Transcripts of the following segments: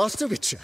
Master Witcher,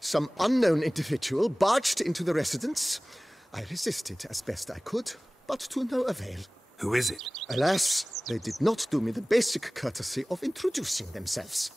some unknown individual barged into the residence. I resisted as best I could, but to no avail. Who is it? Alas, they did not do me the basic courtesy of introducing themselves.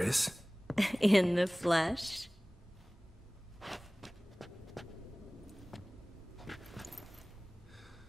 Triss? In the flesh?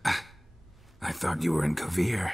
Ah, I thought you were in Kovir.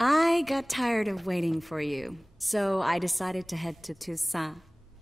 I got tired of waiting for you, so I decided to head to Toussaint.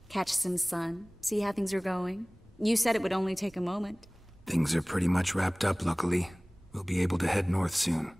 Catch some sun, see how things are going. You said it would only take a moment. Things are pretty much wrapped up, luckily. We'll be able to head north soon.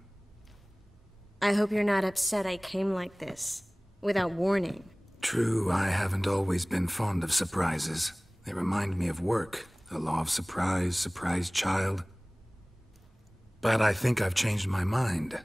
I hope you're not upset I came like this, without warning. True, I haven't always been fond of surprises. They remind me of work. The law of surprise, surprise child. But I think I've changed my mind.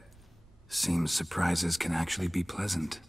Seems surprises can actually be pleasant.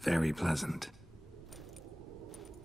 Very pleasant.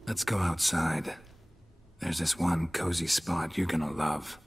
Let's go outside. There's this one cozy spot you're gonna love.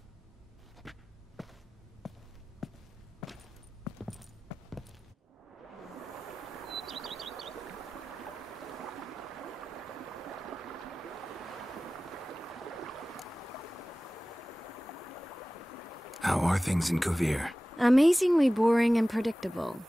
How are things in Kovir? Amazingly boring and predictable.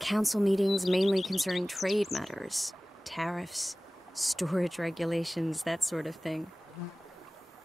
Council meetings mainly concern trade matters, tariffs, storage regulations, that sort of thing.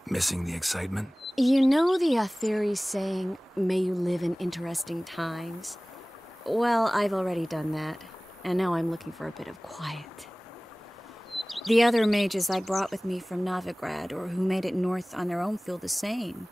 Missing the excitement? You know the Aetheri saying, may you live in interesting times? Well, I've already done that, and now I'm looking for a bit of quiet. The other mages I brought with me from Novigrad or who made it north on their own feel the same.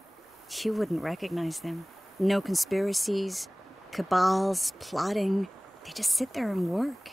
You wouldn't recognize them. No conspiracies, cabals, plotting. They just sit there and work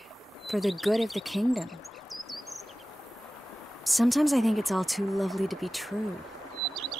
for the good of the kingdom. Sometimes I think it's all too lovely to be true.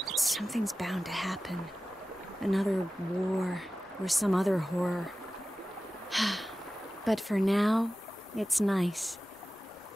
That something's bound to happen. Another war or some other horror. but for now, it's nice.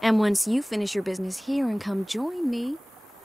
And once you finish your business here and come join me,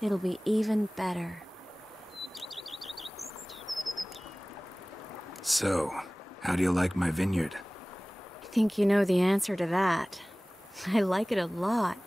it'll be even better. So, how do you like my vineyard? I think you know the answer to that. I like it a lot.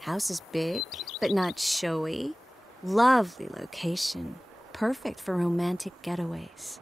House is big, but not showy. Lovely location. Perfect for romantic getaways.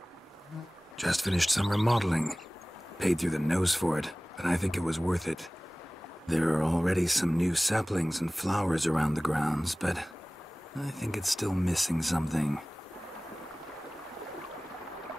Just finished some remodeling. Paid through the nose for it, but I think it was worth it. There are already some new saplings and flowers around the grounds, but I think it's still missing something.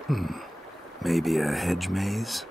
Hmm. Maybe a hedge maze?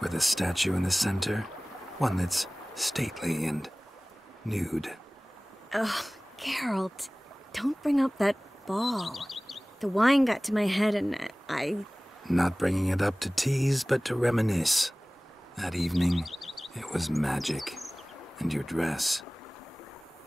With a statue in the center? One that's stately and nude. Oh, Geralt, don't bring up that ball. The wine got to my head and I. Not bringing it up to tease, but to reminisce. That evening, it was magic. And your dress.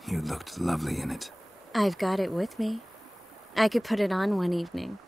You looked lovely in it. I've got it with me. I could put it on one evening.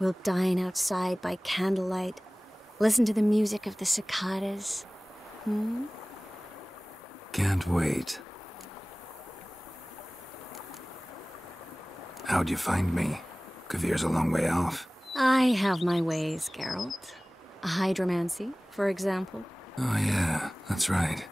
We'll dine outside by candlelight, listen to the music of the cicadas. Hmm? Can't wait. How'd you find me? Kovir's a long way off. I have my ways, Geralt. A hydromancy, for example. Oh, yeah, that's right.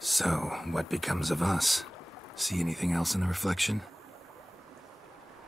So, what becomes of us? See anything else in the reflection?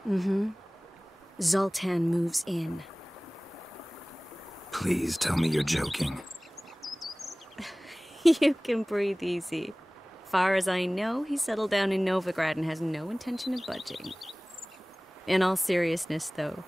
Mm hmm. Zoltan moves in. Please tell me you're joking. you can breathe easy. Far as I know, he settled down in Novigrad and has no intention of budging. In all seriousness, though,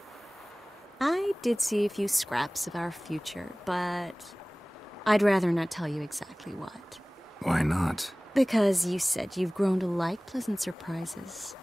I did see a few scraps of our future, but I'd rather not tell you exactly what. Why not? Because you said you've grown to like pleasant surprises.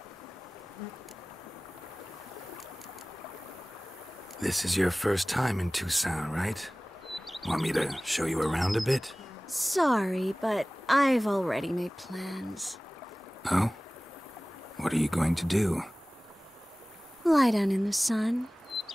This is your first time in Toussaint, right? Want me to show you around a bit? Sorry, but I've already made plans. Oh? What are you going to do? Lie down in the sun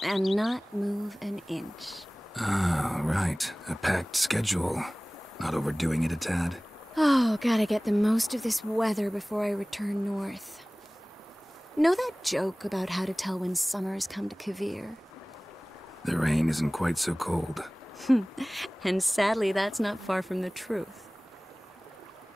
and not move an inch. Ah, right. A packed schedule. Not overdoing it a tad. Oh, gotta get the most of this weather before I return north. Know that joke about how to tell when summer's come to Kovir? The rain isn't quite so cold. And sadly, that's not far from the truth.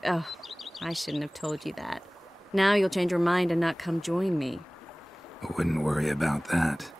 Oh, I shouldn't have told you that. Now you'll change your mind and not come join me. I wouldn't worry about that.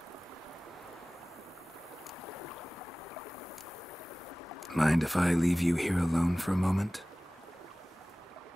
Mind if I leave you here alone for a moment?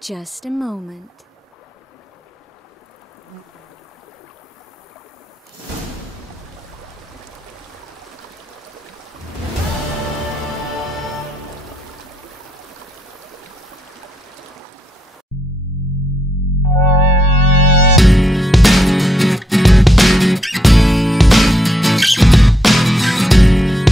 Just a moment.